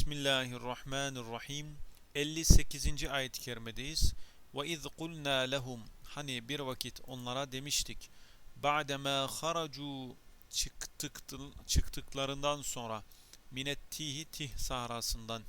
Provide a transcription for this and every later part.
Bismillahirrahmanirrahim. 58. ayet-i kerimedeyiz. Ve iz kulna lehum hani bir vakit onlara demiştik. Ba'dema haracu çıktık, çıktıklarından sonra minettihi tih sahrasından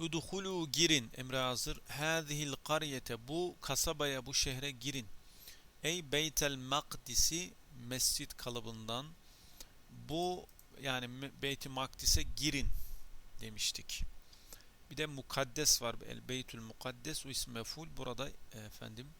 Udhulu girin emre hazır. Hâzihil kariyete bu kasabaya bu şehre girin. Ey Beytel Makdis'i mescit kalıbından bu yani Beyt-i Makdis'e girin demiştik. Bir de mukaddes var. El Beytül Mukaddes o isim meful. Burada e, efendim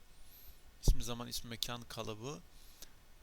ismi zaman ismi mekan kalıbı.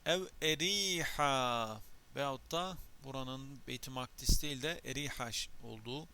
Ev Eriha veyahut da buranın Beyt-i Makdis değil de Eriha olduğu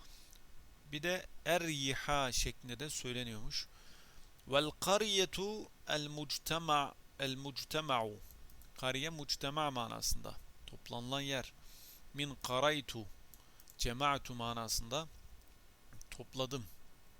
bir de Eryiha şeklinde de söyleniyormuş. Vel kariyetu el muctema el muctema'u kariye muctema manasında toplanılan yer min karaytu cema'tu manasında topladım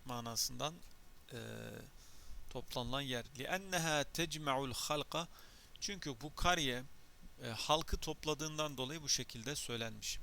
manasından e, toplanılan yer. لِأَنَّهَا تَجْمَعُ الْخَلْقَ Çünkü bu kariye e, halkı topladığından dolayı bu şekilde söylenmiş.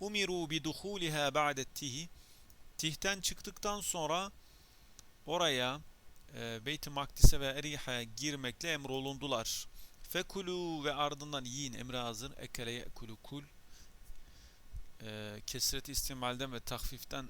Umiru bi duhuliha ba'de tihi Tih'ten çıktıktan sonra oraya e, Beyt-i Makdis'e ve Eriha'ya girmekle emrolundular. Fekulu ve ardından yiyin emri hazır. Ekele ye'kulu kul e, kesret istimalden ve takfiften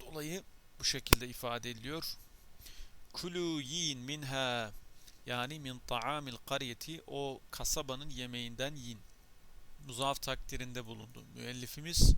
dolayı bu şekilde ifade ediliyor. Kulu yiyin minha yani min ta'amil kariyeti o kasabanın yemeğinden yiyin. Muzaf takdirinde bulundu. Müellifimiz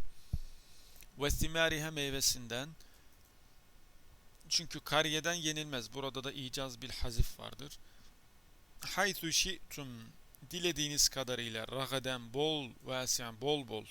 ve simariha meyvesinden çünkü kariyeden yenilmez. Burada da icaz bil hazif vardır. Haythu şi'tum dilediğiniz kadarıyla ragaden bol vasiyan bol bol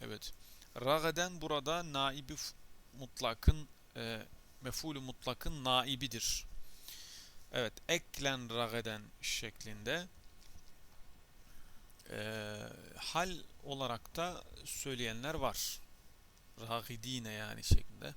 Evet. Ragaden burada naibi mutlakın e, mefulü mutlakın naibidir. Evet. Eklen ragaden şeklinde e, hal olarak da söyleyenler var. Ragidine yani şeklinde.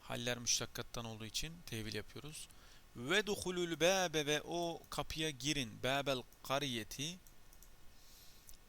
Haller müştakkattan olduğu için tevil yapıyoruz. Ve duhulul bâbe ve o kapıya girin. Bâbel kariyeti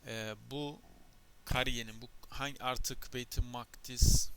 e, bu kariyenin bu hangi artık Beyt-i Makdis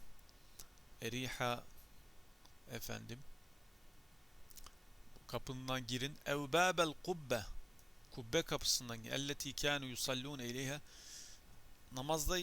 Eriha efendim kapından girin. Ev babel kubbe kubbe kapısından girin. Elleti kanu yusallun ileyha namazda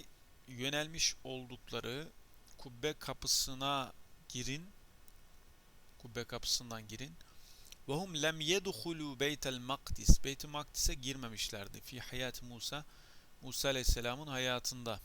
yönelmiş oldukları kubbe kapısına girin. Kubbe kapısından girin. Ve hum lem yedhulu beytel makdis. Beyt-i makdis'e girmemişlerdi. Fi hayat Musa Musa aleyhisselamın hayatında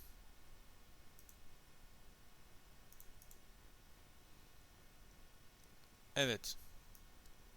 Evet.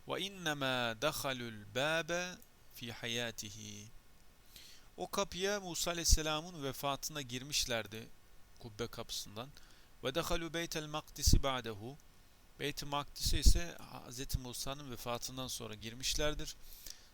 Ve innema dakhalul babe fi hayatihi. O kapıya Musa Aleyhisselam'ın vefatına girmişlerdi kubbe kapısından. Ve dakhalu beytel makdisi ba'dehu. Beyt-i Makdis'e ise Hz. Musa'nın vefatından sonra girmişlerdir.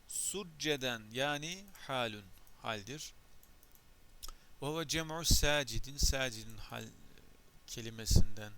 Succeden yani halun haldir. Ve ve cem'u sacidin sacidin hal kelimesinden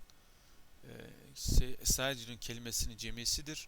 e, sacidun kelimesinin cemisidir.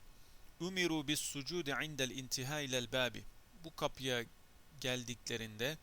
Umiru bis sucude indel intiha ilel babi. Bu kapıya geldiklerinde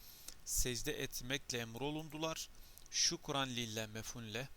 secde etmekle emrolundular. Şükran lillah mefunle.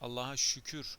Allah'a şükür.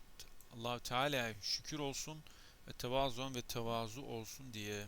allah Teala şükür olsun ve tevazun ve tevazu olsun diye.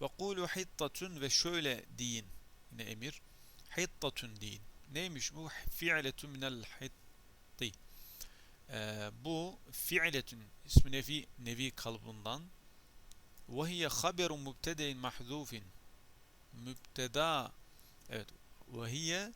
Ve kulu hittatun ve şöyle deyin. Yine emir. Hittatun deyin. Neymiş bu? Fi'letun minel hitti. Ee, bu fi'letun ismi nevi, nevi kalıbından ve hiye haberun mübtedein mahzufin mübteda evet ve hiye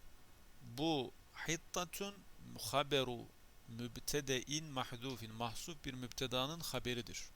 bu hittatun haberu mübtedein mahzufin mahsuf bir mübtedanın haberidir.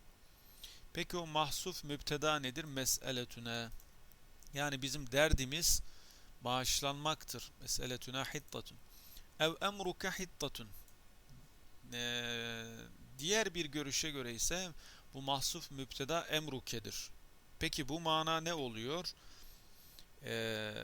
Peki o mahsuf mübteda nedir? Mes'eletüne yani bizim derdimiz bağışlanmaktır. Mes'eletüne hittatun. Ev emruke hittatun ee, diğer bir görüşe göre ise bu mahsuf müpteda emrukedir. Peki bu mana ne oluyor? Ee,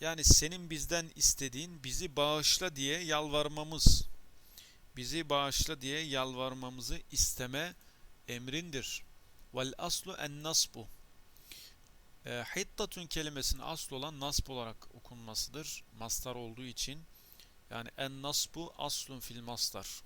yani senin bizden istediğin bizi bağışla diye yalvarmamız, bizi bağışla diye yalvarmamızı isteme emrindir. Vel aslu en nasbu. E, hittatun kelimesinin asıl olan nasb olarak okunmasıdır. Mastar olduğu için Yani en nasbu aslun fil mastar.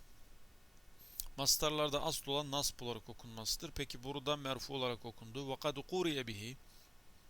Mastarlarda asıl olan nasb olarak okunmasıdır. Peki burada merfu olarak okundu. Ve kad quriye bihi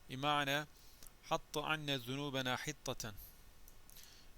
imane hatta anne zunubena hittaten.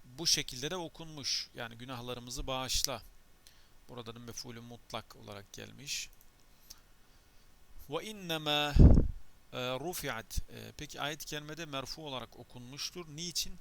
Bu şekilde de okunmuş. Yani günahlarımızı bağışla. Burada da mefulü mutlak olarak gelmiş. Ve innema e, rufiat. E, peki ayet-i kerimede merfu olarak okunmuştur. Niçin?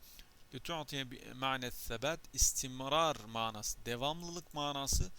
Lütu'tiye ma'net sebat istimrar manası, devamlılık manası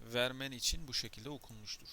vermen için bu şekilde okunmuştur.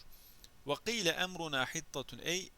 Qile emruna hittatun ey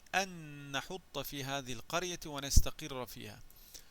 nahutta fi hadhihi qaryeti ve nestakirra fiha.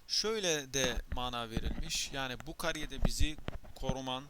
Şöyle de mana verilmiş. Yani bu kariyede bizi koruman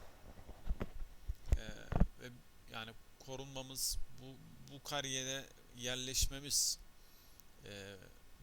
e, ve yani korunmamız bu bu kariyede yerleşmemiz e,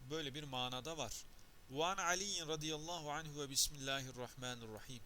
böyle bir manada var. Van Ali radıyallahu anhu ve bismillahirrahmanirrahim.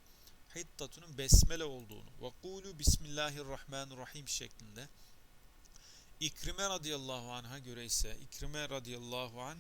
Hittatunun besmele olduğunu ve kulu bismillahirrahmanirrahim şeklinde. İkrime radıyallahu anh'a göre ise İkrime radıyallahu an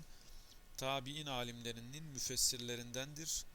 tabi'in alimlerinin müfessirlerindendir.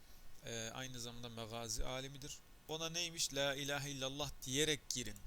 Ee, aynı zamanda megazi alimidir. Ona neymiş? La ilahe illallah diyerek girin.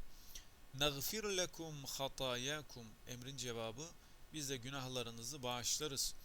Nagfir lekum hatayakum emrin cevabı biz de günahlarınızı bağışlarız.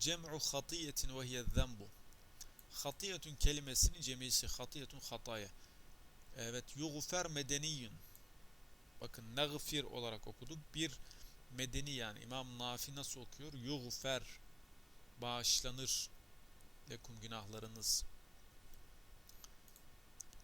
Cem'u hatiyetin ve hiye zembu. Hatiyetun kelimesinin cemisi hatiyetun hataya. Evet, yuğfer medeniyun. Bakın nagfir olarak okuduk. Bir medeni yani İmam Nafi nasıl okuyor? Yuğfer bağışlanır lekum günahlarınız.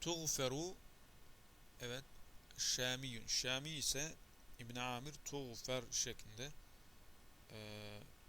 Tuğferu evet Şamiyun. Şami ise İbn Amir Tuğfer şeklinde e,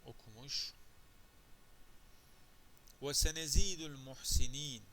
okumuş. Ve senezidul muhsinin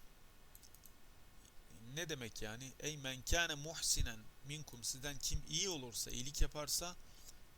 ne demek yani? Ey men kâne muhsinen minkum sizden kim iyi olursa, iyilik yaparsa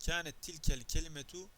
kânet tilkel kelimetu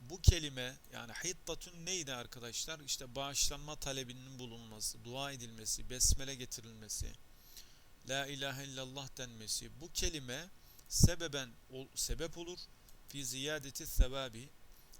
bu kelime yani hittatun neydi arkadaşlar? İşte bağışlanma talebinin bulunması, dua edilmesi, besmele getirilmesi, la ilahe illallah denmesi. Bu kelime sebeben sebep olur fi ziyadeti sevabi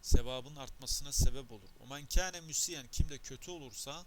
sevabın artmasına sebep olur. O men kâne müsiyen kim de kötü olursa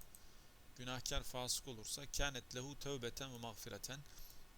günahkar fasık olursa kânet lehu tevbeten ve mağfireten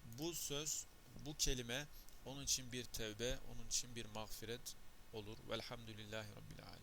bu söz bu kelime onun için bir tevbe onun için bir mağfiret olur. Velhamdülillahi Rabbil Alemin.